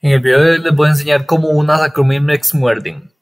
En el video de hoy les voy a enseñar cómo unas Acromyrmex muerden.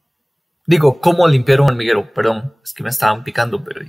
Digo, cómo limpiar un hormiguero, perdón, es que me estaban picando, pero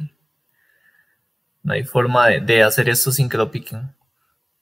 no hay forma de, hacer esto sin que lo piquen.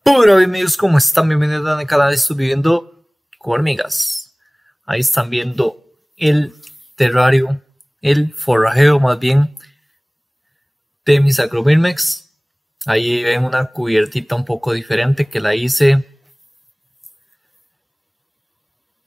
Hola bienvenidos, ¿cómo están? Bienvenidos a mi canal, estoy viviendo con hormigas. Ahí están viendo el terrario, el forrajeo más bien, de mis Acromyrmex. Ahí ven una cubiertita un poco diferente que la hice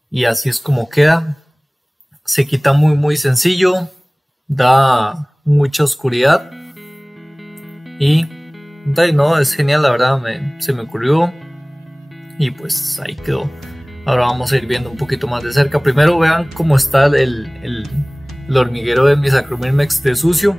y así es como queda. Se quita muy muy sencillo, da mucha oscuridad y no, es genial, la verdad, se me ocurrió y pues ahí quedó. Ahora vamos a ir viendo un poquito más de cerca. Primero vean cómo está el, hormiguero de mis Acromyrmex de sucio.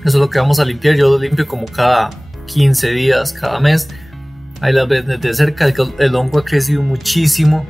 Eso es lo que vamos a limpiar. Yo lo limpio como cada 15 días, cada mes. Ahí las ven desde cerca. el hongo ha crecido muchísimo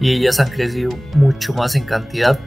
y ellas han crecido mucho más en cantidad.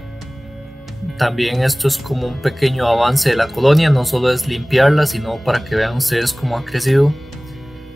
También esto es como un pequeño avance de la colonia, no solo es limpiarla, sino para que vean ustedes cómo ha crecido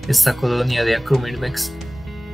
esta colonia de Acromyrmex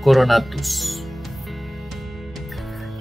coronatus.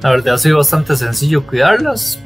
La verdad ha sido bastante sencillo cuidarlas,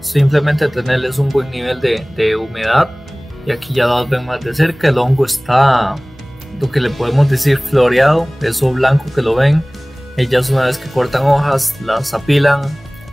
simplemente tenerles un buen nivel de, de humedad y aquí ya las ven más de cerca, el hongo está lo que le podemos decir floreado, eso blanco que lo ven ellas una vez que cortan hojas, las apilan,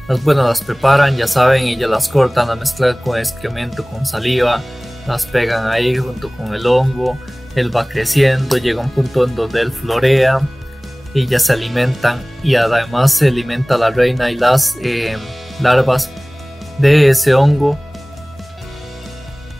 las bueno, las preparan, ya saben, ellas las cortan, las mezclan con excremento, con saliva, las pegan ahí junto con el hongo, él va creciendo, llega un punto en donde él florea ya se alimentan y además se alimenta la reina y las eh, larvas de ese hongo.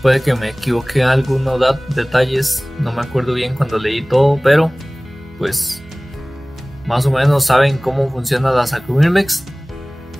Puede que me equivoque en algunos detalles, no me acuerdo bien cuando leí todo, pero pues más o menos saben cómo funciona la Acromyrmex.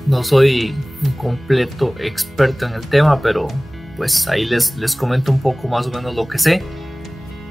No soy un completo experto en el tema, pero pues ahí les, les comento un poco más o menos lo que sé.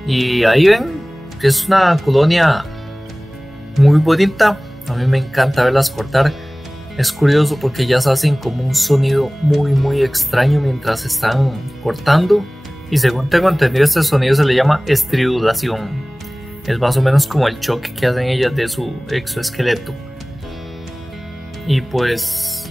Y ahí ven que es una colonia muy bonita. A mí me encanta verlas cortar. Es curioso porque ellas hacen como un sonido muy muy extraño mientras están cortando. Y según tengo entendido este sonido se le llama estridulación es más o menos como el choque que hacen ellas de su exoesqueleto. Y pues,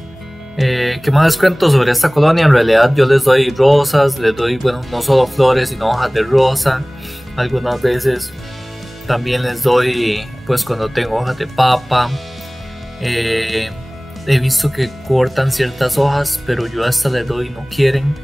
eh, ¿qué más les cuento sobre esta colonia? En realidad yo les doy rosas, les doy, bueno, no solo flores, sino hojas de rosa. Algunas veces también les doy, pues cuando tengo hojas de papa. Eh, he visto que cortan ciertas hojas, pero yo hasta les doy y no quieren.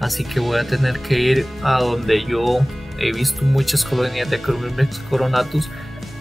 Así que voy a tener que ir a donde yo he visto muchas colonias de Acromyrmex coronatus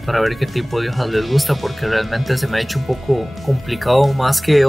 para ver qué tipo de hojas les gusta porque realmente se me ha hecho un poco complicado más que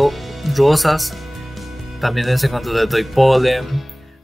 rosas. También ese cuando les doy polen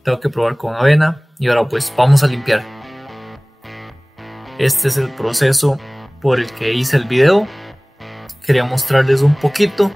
tengo que probar con avena y ahora pues vamos a limpiar. Este es el proceso por el que hice el video. Quería mostrarles un poquito.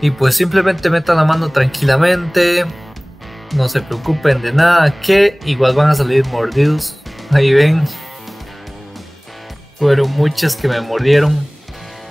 Y pues simplemente metan la mano tranquilamente no se preocupen de nada, que igual van a salir mordidos. Ahí ven. Fueron muchas que me mordieron.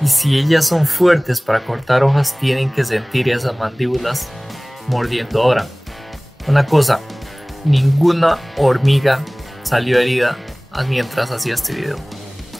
Y si ellas son fuertes para cortar hojas, tienen que sentir esas mandíbulas mordiendo. Ahora, una cosa, ninguna hormiga salió herida mientras hacía este video.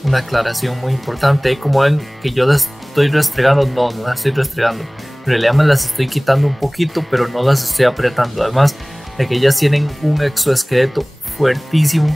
Una aclaración muy importante. Como ven que yo las estoy restregando, no, no las estoy restregando me las estoy quitando un poquito, pero no las estoy apretando. Además de que ellas tienen un exoesqueleto fuertísimo.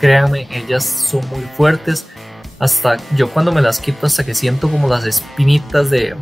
Créanme, ellas son muy fuertes. Hasta yo cuando me las quito, hasta que siento como las espinitas de,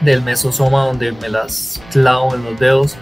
del mesosoma donde me las clavo en los dedos.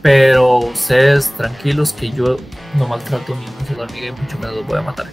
Pero ustedes tranquilos que yo no maltrato ni una sola amiga y mucho menos los voy a matar.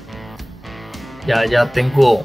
Ya, ya tengo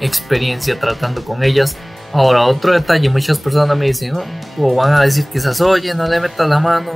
experiencia tratando con ellas. Ahora, otro detalle, muchas personas me dicen, o van a decir quizás, oye, no le metas la mano,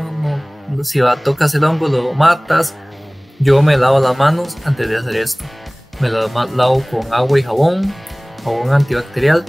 si va, tocas el hongo lo matas. Yo me lavo las manos antes de hacer esto. Me las lavo con agua y jabón, jabón antibacterial.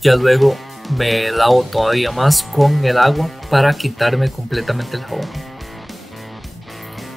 Ya luego me lavo todavía más con el agua para quitarme completamente el jabón.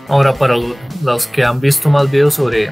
Ahora para los que han visto más videos sobre,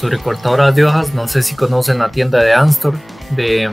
sobre cortadoras de hojas, no sé si conocen la tienda de Anstor de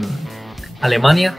Alemania,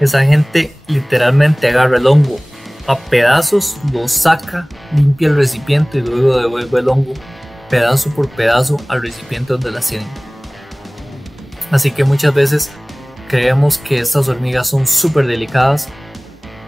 esa gente literalmente agarra el hongo a pedazos, lo saca, limpia el recipiente y luego devuelve el hongo pedazo por pedazo al recipiente donde la tienen. Así que muchas veces creemos que estas hormigas son súper delicadas,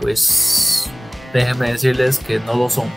pues déjenme decirles que no lo son.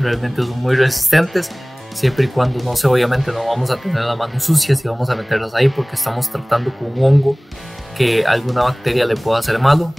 Realmente son muy resistentes, siempre y cuando no sé, obviamente no vamos a tener las manos sucias y vamos a meterlas ahí porque estamos tratando con un hongo que alguna bacteria le pueda hacer malo.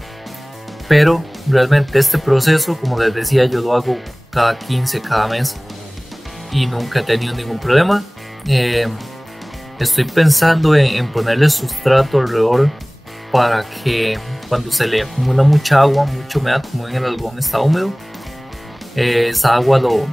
Pero realmente este proceso, como les decía, yo lo hago cada 15, cada mes y nunca he tenido ningún problema. Eh, estoy pensando en, ponerle sustrato alrededor para que cuando se le acumula mucha agua, mucha humedad, como en el algodón está húmedo, eh, esa agua lo,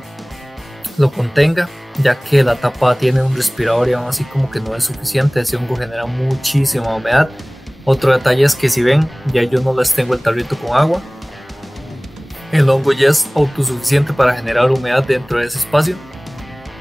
lo contenga, ya que la tapa tiene un respirador y aún así como que no es suficiente, ese hongo genera muchísima humedad. Otro detalle es que si ven, ya yo no les tengo el tarrito con agua, el hongo ya es autosuficiente para generar humedad dentro de ese espacio.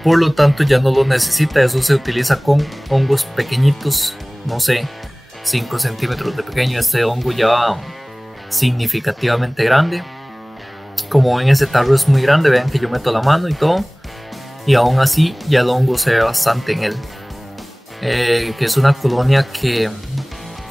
Por lo tanto ya no lo necesita, eso se utiliza con hongos pequeñitos, no sé, 5 centímetros de pequeño, este hongo ya va significativamente grande. Como ven ese tarro es muy grande, vean que yo meto la mano y todo, y aún así ya el hongo se ve bastante en él. Eh, que es una colonia que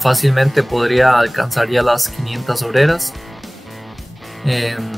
fácilmente podría alcanzar ya las 500 obreras. Em,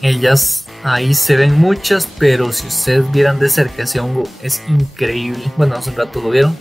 ellas Ahí se ven muchas, pero si ustedes vieran de cerca ese hongo es increíble. Bueno, hace un rato lo vieron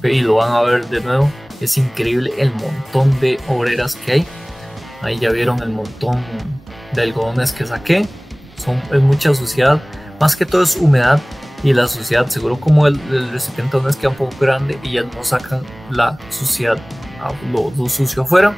y lo van a ver de nuevo. Es increíble el montón de obreras que hay. Ahí ya vieron el montón de algodones que saqué. Son, es mucha suciedad. Más que todo es humedad y la suciedad. Seguro como el, recipiente no es queda un poco grande y ya no sacan la suciedad, lo, lo sucio afuera.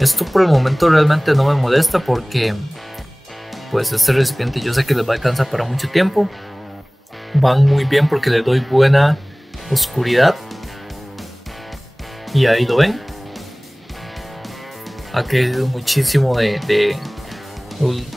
Esto por el momento realmente no me molesta porque pues este recipiente yo sé que les va a alcanzar para mucho tiempo. Van muy bien porque les doy buena oscuridad. Y ahí lo ven. Ha crecido muchísimo de,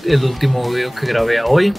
el último video que grabé hoy.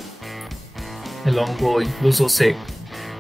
El hongo incluso se,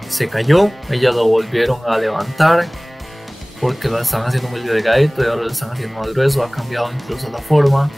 se cayó. Ellas lo volvieron a levantar porque lo están haciendo muy delgadito y ahora lo están haciendo más grueso. Ha cambiado incluso la forma.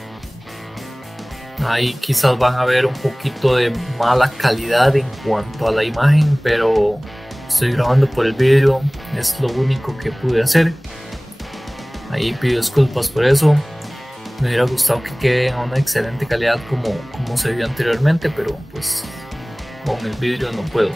Ahí quizás van a ver un poquito de mala calidad en cuanto a la imagen, pero estoy grabando por el vídeo, es lo único que pude hacer. Ahí pido disculpas por eso. Me hubiera gustado que quede a una excelente calidad como, como se vio anteriormente, pero pues con el vídeo no puedo.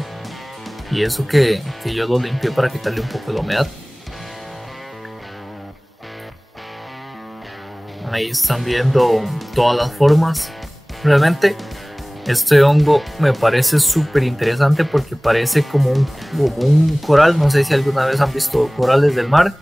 Y eso que, que yo lo limpié para quitarle un poco de humedad. Ahí están viendo todas las formas. Realmente este hongo me parece súper interesante porque parece como un, coral. No sé si alguna vez han visto corales del mar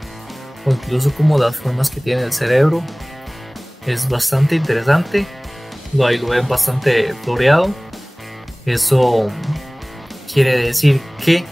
o incluso como las formas que tiene el cerebro. Es bastante interesante. Ahí lo ven bastante floreado. Eso quiere decir que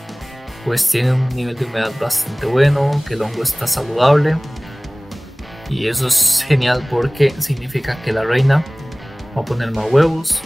pues tiene un nivel de humedad bastante bueno, que el hongo está saludable y eso es genial porque significa que la reina va a poner más huevos,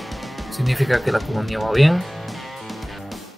significa que la colonia va bien.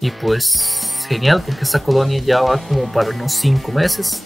Y pues genial porque esta colonia ya va como para unos 5 meses.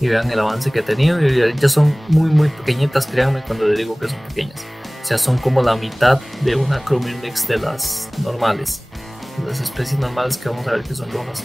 Y vean el avance que ha tenido. Y ya son muy muy pequeñitas, créanme cuando les digo que son pequeñas. O sea, son como la mitad de una Chromirnex de las normales. Las especies normales que vamos a ver que son rojas.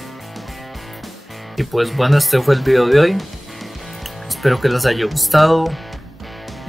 Y pues bueno, este fue el video de hoy. Espero que les haya gustado.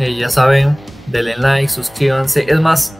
Eh, ya saben, denle like, suscríbanse. Es más,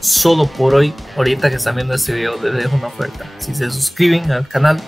solo por hoy, ahorita que están viendo este video, les dejo una oferta. Si se suscriben al canal,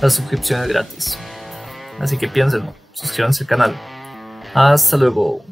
la suscripción es gratis. Así que piénsenlo, suscríbanse al canal. Hasta luego.